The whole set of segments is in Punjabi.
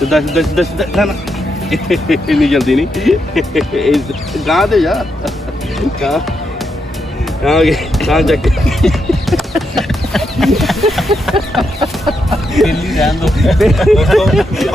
ਸਿੱਧਾ ਸਿੱਧਾ ਸਿੱਧਾ ਸਿੱਧਾ, ਨਾ ਨਾ। ਇੰਨੀ ਜਲਦੀ ਨਹੀਂ। ਗਾਂ ਤੇ ਜਾ। ਗਾਂ ਗਾਂ ਕੇ। ਗਾਂ ਚੱਕ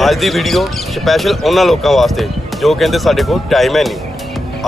ਅੱਜ ਦੀ ਵੀਡੀਓ ਸਪੈਸ਼ਲ ਉਹਨਾਂ ਲੋਕਾਂ ਵਾਸਤੇ, ਜੋ ਕਹਿੰਦੇ ਸਾਡੇ ਕੋਲ ਟਾਈਮ ਹੈ ਨਹੀਂ।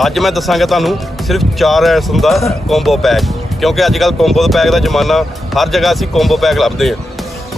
ਅੱਜ ਮੈਂ ਦੱਸਾਂਗਾ ਤੁਹਾਨੂੰ, ਸਿਰਫ 4 ਐਸਮ ਦਾ ਕੰਬੋ ਪੈਕ ਕਿਉਂਕਿ ਅੱਜ ਕੱਲ ਕੰਬੋ ਪੈਕ ਦਾ ਜ਼ਮਾਨਾ, ਹਰ ਜਗ੍ਹਾ ਅਸੀਂ ਕੰਬੋ ਪੈਕ ਲੱਭਦੇ ਹਾਂ।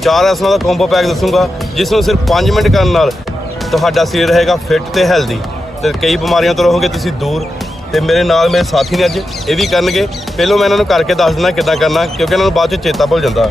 4 ਐਸਮਾਂ ਦਾ ਕੰਬੋ ਪੈਕ ਦੱਸੂਗਾ ਜਿਸ ਨੂੰ ਸਿਰਫ 5 ਮਿੰਟ ਕਰਨ ਨਾਲ ਤੁਹਾਡਾ ਸਰੀਰ ਰਹੇਗਾ ਫਿੱਟ ਤੇ ਹੈਲਦੀ ਤੇ ਕਈ ਬਿਮਾਰੀਆਂ ਤੋਂ ਰਹੋਗੇ ਤੁਸੀਂ ਦੂਰ। ਤੇ ਮੇਰੇ ਨਾਲ ਮੇਰੇ ਸਾਥੀ ਨੇ ਅੱਜ ਇਹ ਵੀ ਕਰਨਗੇ। ਪਹਿਲਾਂ ਮੈਂ ਇਹਨਾਂ ਨੂੰ ਕਰਕੇ ਦੱਸ ਦਿੰਦਾ ਕਿੱਦਾਂ ਕਰਨਾ ਕਿਉਂਕਿ ਇਹਨਾਂ ਨੂੰ ਬਾਅਦ ਚ ਚੇਤਾ ਭੁੱਲ ਜਾਂਦਾ।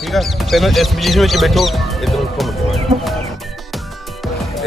ਠੀਕ ਆ? ਪਹਿਲਾਂ ਇਸ ਪੋਜੀਸ਼ਨ ਵਿੱਚ ਬੈਠੋ ਇਧਰ ਘੁੰਮ ਕੇ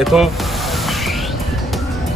ਇਥੋਂ।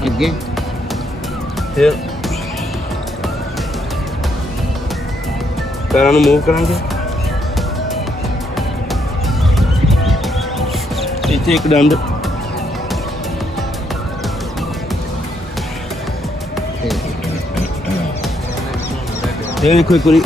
ਅੱਗੇ। ਫਿਰ ਪੈਰਾਂ ਨੂੰ ਮੂਵ ਕਰਾਂਗੇ। ਇੱਥੇ ਇੱਕ ਡੰਡ ਇਹ ਦੇਖੋ ਇੱਕ ਵਾਰੀ।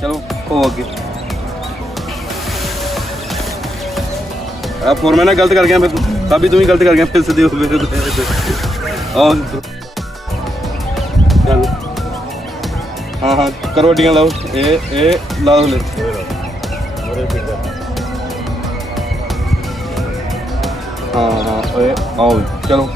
ਚਲੋ ਹੋ ਅੱਗੇ। ਆ ਫੋਰਮੈਨ ਨਾਲ ਗਲਤ ਕਰ ਗਿਆ ਮੈਂ। ਸਾਬੀ ਤੂੰ ਵੀ ਗਲਤ ਕਰ ਗਿਆ, ਫਿਰ ਸਿੱਧੇ ਹੋ ਮੇਰੇ ਆਹ ਚੱਲ ਹਾਂ ਹਾਂ ਕਰੋ ਡੀਆਂ ਲਾਓ। ਇਹ ਇਹ ਲਾਓ ਲੈ। ਹਾਂ ਹਾਂ ਓਏ ਆਓ ਚਲੋ।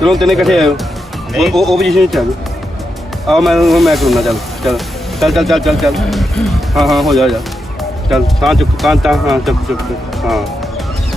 ਚਲੋ ਤਿੰਨੇ ਇਕੱਠੇ ਆਇਓ। ਉਹ ਉਹ- ਉਹ ਪੋਜੀਸ਼ਨ ਵਿੱਚ ਆ ਜਾਓ। ਆ ਮੈਂ ਮੈਂ ਕਰੂੰਗਾ ਚੱਲ ਚੱਲ। ਚੱਲ ਚੱਲ ਚੱਲ ਚੱਲ ਚੱਲ। ਹਾਂ ਹਾਂ ਹੋ ਜਾ ਹੋ ਜਾ। ਚੱਲ ਤਾਂ ਚੁੱਕ ਤਾਂ ਤਾਂ ਹਾਂ ਚੁੱਕ ਚੁੱਕ ਚੁੱਕ, ਹਾਂ।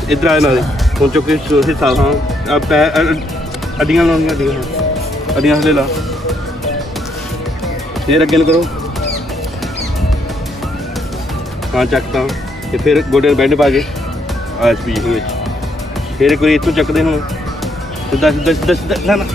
ਇਧਰ ਆ ਨਾਲੇ। ਹੁਣ ਚੁੱਕ ਕੇ ਹਿੱਸਾ ਹਾਂ। ਆ ਪੈ ਅ- ਅੱਡੀਆਂ ਲਾਉਣੀਆਂ ਅੱਡੀਆਂ ਹਾਂ। ਅੱਡੀਆਂ ਹਲੇ ਲਾ। ਫੇਰ ਅੱਗੇ ਨੂੰ ਕਰੋ। ਹਾਂ, ਚੱਕ ਤਾਂ। ਤੇ ਫਿਰ ਗੋਡੇ ਨੂੰ ਬੈਂਡ ਪਾ ਕੇ। ਆ ਇਸ ਵਿੱਚ। ਫਿਰ ਇੱਕ ਵਾਰੀ ਇੱਥੋਂ ਚੱਕਦੇ ਹੁਣ। ਸਿੱਧਾ ਸਿੱਧਾ ਸਿੱਧਾ ਸਿੱਧਾ। ਨਾ ਨਾ।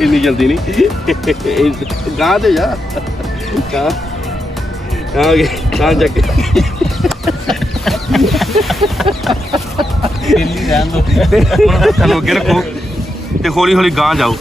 ਇੰਨੀ ਜਲਦੀ ਨਹੀਂ। ਇਹ ਗਾਂ ਤੇ ਜਾ। ਗਾਂ ਗਾਂ ਕੇ ਗਾਂ ਚੱਕ ਦਿੱਲੀ ਰਹਿਣ ਦੋ। ਹੁਣ ਹੱਥਾਂ ਨੂੰ ਅੱਗੇ ਰੱਖੋ। ਤੇ ਹੌਲੀ ਹੌਲੀ ਗਾਂ ਜਾਓ।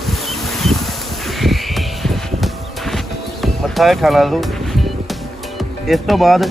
ਮੱਥਾ ਹੇਠਾਂ ਲਾ ਲਓ ਇਸ ਤੋਂ ਬਾਅਦ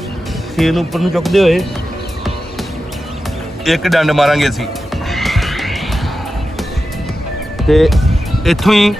ਸਿਰ ਨੂੰ ਉੱਪਰ ਨੂੰ ਚੁੱਕਦੇ ਹੋਏ ਇੱਕ ਡੰਡ ਮਾਰਾਂਗੇ ਅਸੀਂ। ਤੇ ਇੱਥੋਂ ਹੀ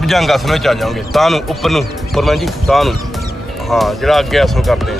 ਭੁਜੰਗ ਆਸਨ ਵਿੱਚ ਆ ਜਾਓਗੇ ਤਾਂ ਨੂੰ, ਉੱਪਰ ਨੂੰ, ਫਰਮਾਨ ਜੀ, ਤਾਂ ਨੂੰ। ਹਾਂ, ਜਿਹੜਾ ਅੱਗੇ ਆਸਨ ਕਰਦੇ ਆ।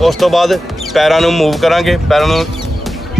ਉਸ ਤੋਂ ਬਾਅਦ ਪੈਰਾਂ ਨੂੰ ਮੂਵ ਕਰਾਂਗੇ, ਪੈਰਾਂ ਨੂੰ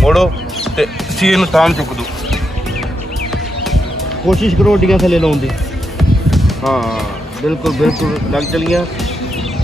ਮੋੜੋ ਤੇ ਸੀਰ ਨੂੰ ਤਾਂ ਨੂੰ ਚੁੱਕ ਦੋ। ਕੋਸ਼ਿਸ਼ ਕਰੋ ਅੱਡੀਆਂ ਥੱਲੇ ਲਾਉਣ ਦੀ। ਹਾਂ, ਬਿਲਕੁਲ ਬਿਲਕੁਲ, ਲੱਗ ਚਲੀਆਂ।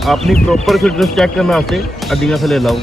ਆਪਣੀ ਪ੍ਰੋਪਰ ਫਿਟਨੈਸ ਚੈੱਕ ਕਰਨ ਵਾਸਤੇ ਅੱਡੀਆਂ ਥੱਲੇ ਲਾਓ।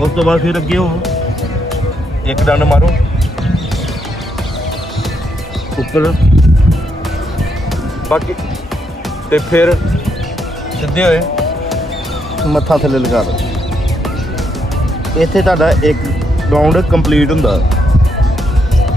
ਉਸ ਤੋਂ ਬਾਅਦ ਫਿਰ ਅੱਗੇ ਹੋ। ਇੱਕ ਡੰਡ ਮਾਰੋ। ਉੱਪਰ। ਬਾਕੀ, ਤੇ ਫਿਰ ਸਿੱਧੇ ਹੋਏ। ਮੱਥਾ ਥੱਲੇ ਲਗਾ ਦਿਓ। ਇੱਥੇ ਤੁਹਾਡਾ ਇੱਕ ਰਾਉਂਡ ਕੰਪਲੀਟ ਹੁੰਦਾ।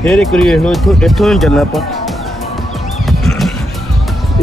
ਫਿਰ ਇੱਕ ਵਾਰੀ ਵੇਖ ਲਓ, ਇੱਥੋਂ ਇੱਥੋਂ ਹੀ ਚੱਲਣਾ ਆਪਾਂ।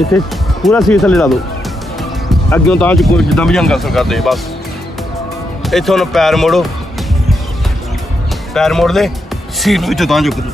ਇੱਥੇ ਪੂਰਾ ਸੀਰ ਥੱਲੇ ਲਾ ਦਿਓ ਅੱਗਿਓਂ ਤਾਂ ਚੁੱਕੋ ਜਿੱਦਾਂ ਭੁਜੰਗ ਅਸਰ ਕਰਦੇ ਬਸ। ਇੱਥੋਂ ਨੂੰ ਪੈਰ ਮੋੜੋ। ਪੈਰ ਮੋੜ ਲੈ ਸੀਟ ਵਿੱਚੋਂ ਤਾਂ ਚੁੱਕ ਦਿਓ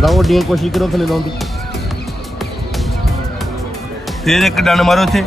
ਲਾਓ ਡੀਆਂ ਕੋਸ਼ਿਸ਼ ਕਰੋ ਥੱਲੇ ਲਾਉਣ ਦੀ। ਫਿਰ ਇੱਕ ਡੰਡ ਮਾਰੋ ਇੱਥੇ।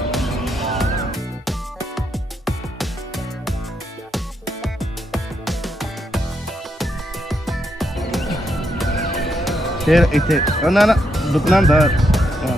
ਫਿਰ ਇੱਥੇ ਉਹ ਨਾ ਨਾ ਦੁਕਨਾ ਹੁੰਦਾ ਹਾਂ।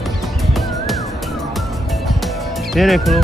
ਫਿਰ ਦੇਖੋ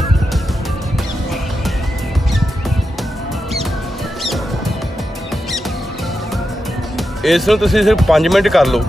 ਇਸ ਨੂੰ ਤੁਸੀਂ ਸਿਰਫ 5 ਮਿੰਟ ਕਰ ਲਓ।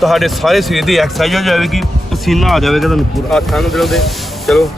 ਤੁਹਾਡੇ ਸਾਰੇ ਸਰੀਰ ਦੀ ਐਕਸਰਸਾਈਜ਼ ਹੋ ਜਾਵੇਗੀ ਪਸੀਨਾ ਆ ਜਾਵੇਗਾ ਤੁਹਾਨੂੰ ਪੂਰਾ। ਹੱਥਾਂ ਨੂੰ ਦਿਲੋਂ ਦੇ ਚਲੋ।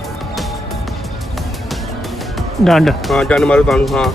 ਡੰਡ। ਹਾਂ ਡੰਡ ਮਾਰੋ ਤੁਹਾਨੂੰ ਹਾਂ।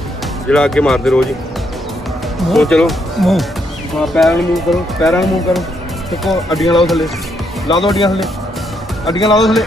ਜਿਹੜਾ ਅੱਗੇ ਮਾਰਦੇ ਰੋਜ਼ ਹੀ ਹੁਣ ਚਲੋ। ਮੂੰਹ। ਹਾਂ, ਪੈਰਾਂ ਨੂੰ ਮੂਵ ਕਰੋ, ਪੈਰਾਂ ਨੂੰ ਮੂਵ ਕਰੋ। ਚੱਕੋ ਅੱਡੀਆਂ ਲਾਓ ਥੱਲੇ। ਲਾ ਦਿਓ ਅੱਡੀਆਂ ਥੱਲੇ। ਅੱਡੀਆਂ ਲਾ ਦਿਓ ਥੱਲੇ।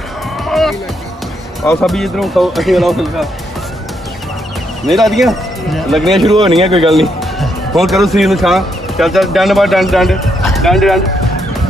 ਆਓ ਸਭੀ ਇਧਰੋਂ ਖਾਓ ਅੱਡੀਆਂ ਲਾਓ ਥੱਲੇ ਨਹੀਂ ਲੱਗਦੀਆਂ ਲੱਗਣੀਆਂ ਸ਼ੁਰੂ ਹੋਣੀਆਂ, ਕੋਈ ਗੱਲ ਨਹੀਂ। ਹੁਣ ਕਰੋ ਸਰੀਰ ਨੂੰ ਛਾਂ। ਚੱਲ ਚੱਲ, ਡੰਡ ਬਾਰ ਡੰਡ ਡੰਡ। ਡੰਡ ਡੰਡ।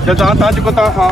ਚੱਲ, ਤਾਂ ਤਾਂ ਚੁੱਕੋ, ਤਾਂ, ਹਾਂ।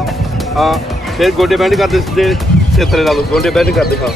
ਹਾਂ। ਫਿਰ ਗੋਡੇ ਬੈਂਡ ਕਰਦੇ ਸਿੱਧੇ ਸਿਰ ਲਾ ਲਓ। ਗੋਡੇ ਬੈਂਡ ਕਰਦੇ ਹਾਂ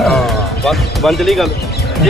ਹਾਂ, ਬਸ ਬਣ ਚਲੀ ਗੱਲ।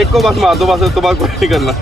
ਇੱਕੋ ਬਸ ਮਾਰ ਦੋ, ਬਸ ਉਸ ਤੋਂ ਬਾਅਦ ਕੁਝ ਨਹੀਂ ਕਰਨਾ।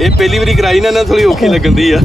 ਇਹ ਪਹਿਲੀ ਵਾਰੀ ਕਰਾਈ ਨਾ, ਇਹਨਾਂ ਥੋੜੀ ਔਖੀ ਲੱਗਣ ਦੀ ਆ।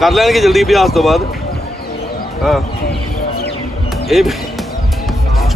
ਕਰ ਲੈਣਗੇ ਜਲਦੀ ਅਭਿਆਸ ਤੋਂ ਬਾਅਦ। ਹਾਂ। ਇਹ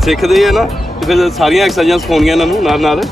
ਸਿੱਖਦੇ ਆ ਨਾ ਫਿਰ ਸਾਰੀਆਂ ਐਕਸਰਸਾਈਜ਼ਾਂ ਸਿਖਾਉਣੀਆਂ ਇਹਨਾਂ ਨੂੰ ਨਾਲ ਨਾਲ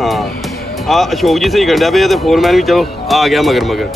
ਹਾਂ। ਆ ਅਸ਼ੋਕ ਜੀ ਸਹੀ ਕੰਡਿਆ ਪਿਆ ਤੇ ਫੋਰਮੈਨ ਵੀ ਚਲੋ ਆ ਗਿਆ ਮਗਰ ਮਗਰ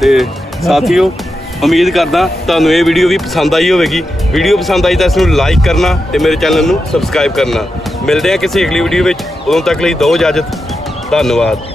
ਤੇ ਸਾਥੀਓ, ਉਮੀਦ ਕਰਦਾ ਤੁਹਾਨੂੰ ਇਹ ਵੀਡੀਓ ਵੀ ਪਸੰਦ ਆਈ ਹੋਵੇਗੀ। ਵੀਡੀਓ ਪਸੰਦ ਆਈ ਤਾਂ ਇਸ ਨੂੰ ਲਾਈਕ ਕਰਨਾ ਤੇ ਮੇਰੇ ਚੈਨਲ ਨੂੰ ਸਬਸਕ੍ਰਾਈਬ ਕਰਨਾ। ਮਿਲਦੇ ਆ ਕਿਸੇ ਅਗਲੀ ਵੀਡੀਓ ਵਿੱਚ। ਉਦੋਂ ਤੱਕ ਲਈ ਦੋ ਇਜਾਜ਼ਤ। ਧੰਨਵਾਦ।